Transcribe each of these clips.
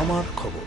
আমার খবর।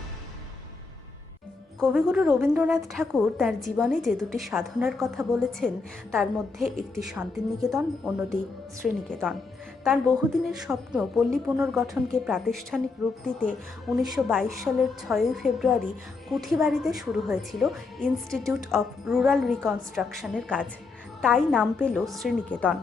কবিগুরু রবীন্দ্রনাথ ঠাকুর তার জীবনে যে দুটি সাধনার কথা বলেছেন, তার মধ্যে একটি শান্তিনিকেতন, অন্যটি শ্রীনিকেতন। তার বহুদিনের স্বপ্ন পল্লী পুনর্গঠনকে প্রাতিষ্ঠানিক রূপ দিতে উনিশশো বাইশ সালের ছয়ই ফেব্রুয়ারি কুঠিবাড়িতে শুরু হয়েছিল ইনস্টিটিউট অফ রুরাল রিকনস্ট্রাকশনের কাজ। তাই নাম পেল শ্রীনিকেতন।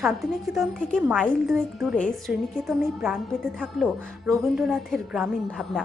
শান্তিনিকেতন থেকে মাইল দুয়েক দূরে শ্রীনিকেতনেই প্রাণ পেতে থাকল রবীন্দ্রনাথের গ্রামীণ ভাবনা।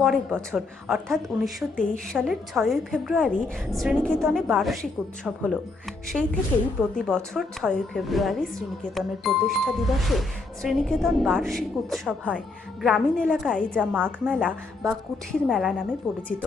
পরের বছর, অর্থাৎ উনিশশো তেইশ সালের ছয়ই ফেব্রুয়ারি, শ্রীনিকেতনে বার্ষিক উৎসব হলো। সেই থেকেই প্রতি বছর ছয়ই ফেব্রুয়ারি শ্রীনিকেতনের প্রতিষ্ঠা দিবসে শ্রীনিকেতন বার্ষিক উৎসব হয়, গ্রামীণ এলাকায় যা মাঘ মেলা বা কুঠির মেলা নামে পরিচিত।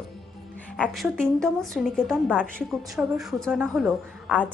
একশো তিনতম শ্রীনিকেতন বার্ষিক উৎসবের সূচনা হলো আজ।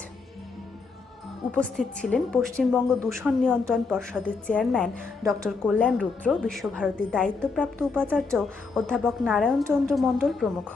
উপস্থিত ছিলেন পশ্চিমবঙ্গ দূষণ নিয়ন্ত্রণ পর্ষদের চেয়ারম্যান ডক্টর কল্যাণ রুদ্র বিশ্বভারতীর দায়িত্বপ্রাপ্ত উপাচার্য অধ্যাপক নারায়ণচন্দ্র মণ্ডল প্রমুখ।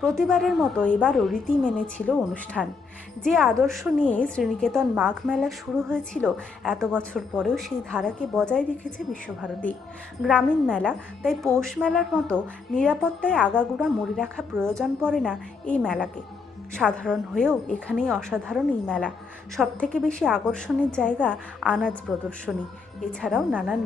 প্রতিবারের মতো এবারও রীতি মেনেছিল অনুষ্ঠান। যে আদর্শ নিয়ে শ্রীনিকেতন মাঘ মেলা শুরু হয়েছিল, এত বছর পরেও সেই ধারাকে বজায় রেখেছে বিশ্বভারতী। গ্রামীণ মেলা, তাই পৌষ মেলার মতো নিরাপত্তায় আগাগোড়া মরে রাখা প্রয়োজন পড়ে না এই মেলাকে। সাধারণ হয়েও এখানেই অসাধারণ এই মেলা। সব থেকে বেশি আকর্ষণের জায়গা আনাজ প্রদর্শনী। এছাড়াও নানান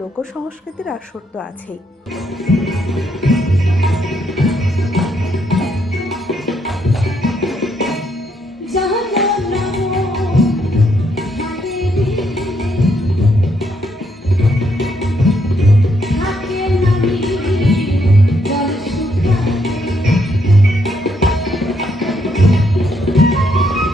লোক সংস্কৃতির আসর তো আছেই।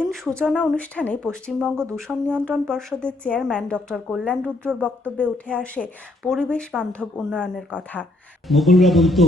এদিন সূচনা অনুষ্ঠানে পশ্চিমবঙ্গ দূষণ নিয়ন্ত্রণ পর্ষদের চেয়ারম্যান ডক্টর কল্যাণ রুদ্রর বক্তব্যে উঠে আসে পরিবেশ বান্ধব উন্নয়নের কথা। মোগলরা বলতো,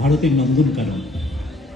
ভারতের নন্দনকানন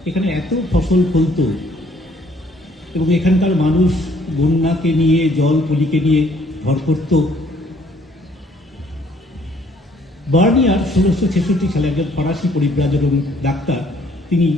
এখানে এত ফসল ফলতো এবং এখানকার মানুষ বন্যাকে নিয়ে, জল পলিকে নিয়ে ভর করত। বার্নিয়ার ষোলোশো ছেষট্টি সালে একজন ফরাসি পরিব্রাজক ডাক্তার, তিনি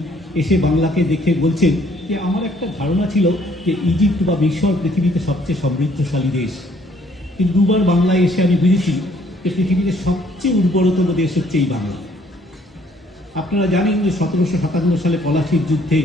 এসে বাংলাকে দেখে বলছেন যে আমার একটা ধারণা ছিল যে ইজিপ্ট বা মিশর পৃথিবীতে সবচেয়ে সমৃদ্ধশালী দেশ। কিন্তু দুবার বাংলায় এসে আমি বুঝেছি যে পৃথিবীতে সবচেয়ে উর্বরতম দেশ হচ্ছে এই বাংলা। আপনারা জানেন যে সতেরোশো সাতান্ন সালে পলাশির যুদ্ধে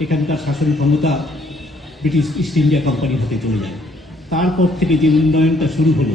এখানকার শাসন ক্ষমতা ব্রিটিশ ইস্ট ইন্ডিয়া কোম্পানির হাতে চলে যায়। তারপর থেকে যে উন্নয়নটা শুরু হলো,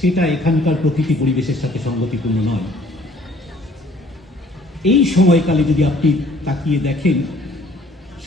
সেটা এখানকার প্রকৃতি পরিবেশের সাথে সঙ্গতিপূর্ণ নয়। এই সময়কালে যদি আপনি তাকিয়ে দেখেন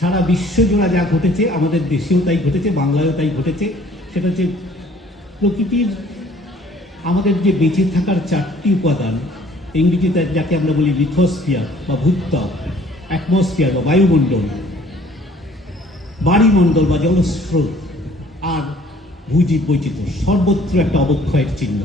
সারা বিশ্বজোড়া যা ঘটেছে, আমাদের দেশেও তাই ঘটেছে, বাংলায়ও তাই ঘটেছে, সেটা হচ্ছে প্রকৃতির, আমাদের যে বেঁচে থাকার চারটি উপাদান, ইংরেজিতে যাকে আমরা বলি লিথোস্ফিয়ার বা ভূত্বক অ্যাটমসফিয়ার বা বায়ুমণ্ডল, বাড়িমণ্ডল বা জলস্রোত, আর ভূজীব বৈচিত্র্য, সর্বত্র একটা অবক্ষয়ের চিহ্ন।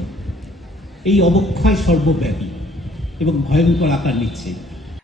এই অবক্ষয় সর্বব্যাপী এবং ভয়ঙ্কর আকার নিচ্ছে।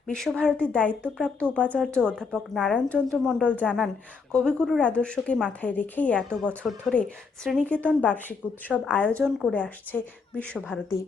বিশ্বভারতীর দায়িত্বপ্রাপ্ত উপাচার্য অধ্যাপক নারায়ণচন্দ্র মণ্ডল জানান, কবিগুরুর আদর্শকে মাথায় রেখেই এত বছর ধরে শ্রীনিকেতন বার্ষিক উৎসব আয়োজন করে আসছে বিশ্বভারতী।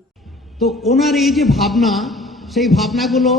তো ওনার এই যে ভাবনা, সেই ভাবনাগুলো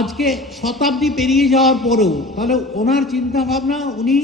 আজকে শতাব্দী পেরিয়ে যাওয়ার পরেও, তাহলে ওনার চিন্তা ভাবনা উনি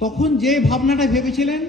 তখন যে ভাবনাটা ভেবেছিলেন,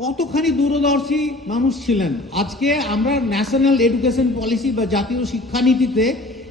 কতখানি দূরদর্শী মানুষ ছিলেন? আজকে আমরা ন্যাশনাল এডুকেশন পলিসি বা জাতীয় শিক্ষানীতিতে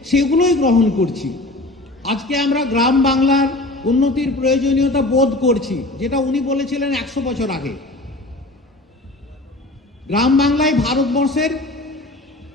সেগুলোই গ্রহণ করছি। আজকে আমরা গ্রাম বাংলার উন্নতির প্রয়োজনীয়তা বোধ করছি, যেটা উনি বলেছিলেন একশো বছর আগে। গ্রাম বাংলায় ভারতবর্ষের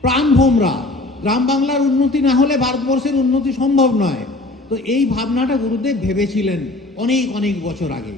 প্রাণভোমরা গ্রাম বাংলার উন্নতি না হলে ভারতবর্ষের উন্নতি সম্ভব নয়। তো এই ভাবনাটা গুরুদেব ভেবেছিলেন অনেক অনেক বছর আগে।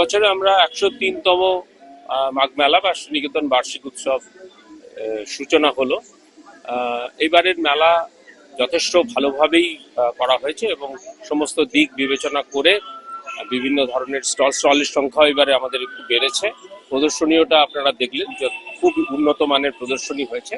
বছরে আমরা একশো তিনতম মাঘ মেলা বা শ্রীনিকেতন বার্ষিক উৎসব সূচনা হলো। এবারের মেলা যথেষ্ট ভালোভাবেই করা হয়েছে এবং সমস্ত দিক বিবেচনা করে বিভিন্ন ধরনের স্টল, স্টলের সংখ্যা এবারে আমাদের একটু বেড়েছে। প্রদর্শনীয়টা আপনারা দেখলেন খুব উন্নত মানের প্রদর্শনী হয়েছে।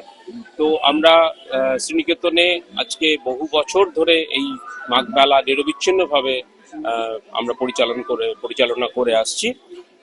তো আমরা শ্রীনিকেতনে আজকে বহু বছর ধরে এই মাঘ মেলা নিরবিচ্ছিন্নভাবে আমরা পরিচালন করে, পরিচালনা করে আসছি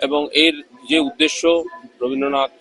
এবং এর যে উদ্দেশ্য রবীন্দ্রনাথ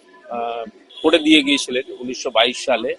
করে দিয়ে গিয়েছিলেন উনিশশো বাইশ সালে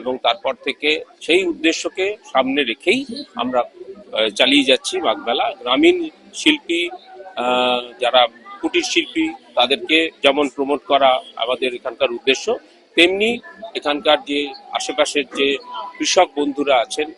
এবং তারপর থেকে সেই উদ্দেশ্যকে সামনে রেখেই আমরা চালিয়ে যাচ্ছি বাগমেলা। গ্রামীণ শিল্পী যারা কুটির শিল্পী, তাদেরকে যেমন প্রমোট করা আমাদের এখানকার উদ্দেশ্য, তেমনি এখানকার যে আশেপাশের যে কৃষক বন্ধুরা আছেন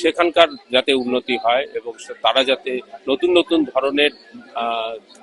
সেখানকার যাতে উন্নতি হয় এবং তারা যাতে নতুন নতুন ধরনের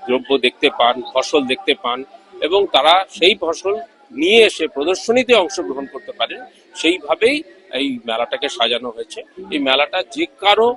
দ্রব্য দেখতে পান, ফসল দেখতে পান এবং তারা সেই ফসল নিয়ে এসে প্রদর্শনীতে অংশগ্রহণ করতে পারেন সেইভাবেই এই মেলাটাকে সাজানো হয়েছে। এই মেলাটা যে কারও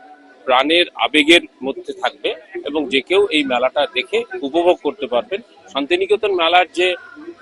প্রাণের আবেগের মধ্যে থাকবে এবং যে কেউ এই মেলাটা দেখে উপভোগ করতে পারবেন। শান্তিনিকেতন মেলার যে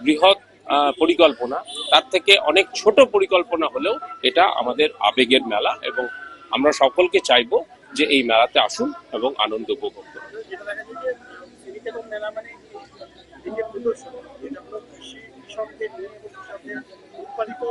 বৃহৎ পরিকল্পনা, তার থেকে অনেক ছোট পরিকল্পনা হলেও এটা আমাদের আবেগের মেলা এবং আমরা সকলকে চাইব যে এই মেলাতে আসুন এবং আনন্দ উপভোগ করুন। কৃষকদের নিয়ে কৃষকদের উৎপাদিত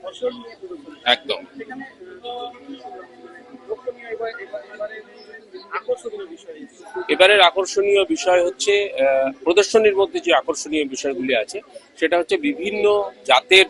ফসল নিয়ে একদম। সেখানে এবারের আকর্ষণীয় বিষয় হচ্ছে প্রদর্শনীর মধ্যে যে আকর্ষণীয় বিষয়গুলি আছে সেটা হচ্ছে বিভিন্ন জাতের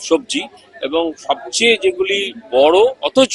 সবজি এবং সবচেয়ে যেগুলি বড় অথচ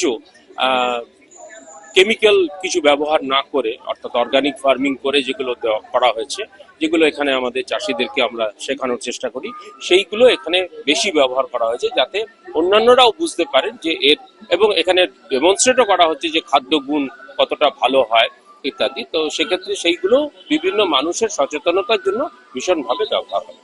কেমিক্যাল কিছু ব্যবহার না করে, অর্থাৎ অর্গানিক ফার্মিং করে যেগুলো করা হয়েছে, যেগুলো এখানে আমাদের চাষিদেরকে আমরা শেখানোর চেষ্টা করি, সেইগুলো এখানে বেশি ব্যবহার করা হয়েছে যাতে অন্যান্যরাও বুঝতে পারেন যে এর, এবং এখানে ডেমনস্ট্রেটও করা হচ্ছে যে খাদ্য গুণ কতটা ভালো হয়, ইত্যাদি। তো সেক্ষেত্রে সেইগুলো বিভিন্ন মানুষের সচেতনতার জন্য ভীষণভাবে ব্যবহার হয়।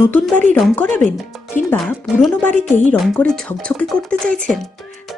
নতুন বাড়ি রং করাবেন? কিংবা পুরনো বাড়িকেই রং করে ঝকঝকে করতে চাইছেন?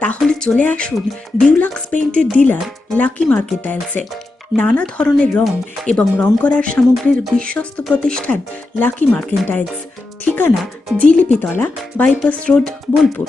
তাহলে চলে আসুন ডিউলাক্স পেইন্টের ডিলার লাকি মার্কেট টাইলসে। নানা ধরনের রং এবং রং করার সামগ্রীর বিশ্বস্ত প্রতিষ্ঠান লাকি মার্কেট টাইলস। ঠিকানা জিলিপিতলা, বাইপাস রোড, বোলপুর।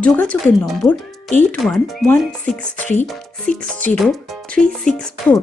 যোগাযোগের number eight one one six three six zero three six four.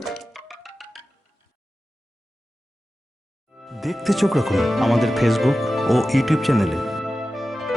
দেখতে চোখ রাখুন আমাদের ফেসবুক ও ইউটিউব চ্যানেলে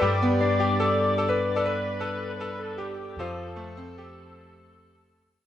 Thank you.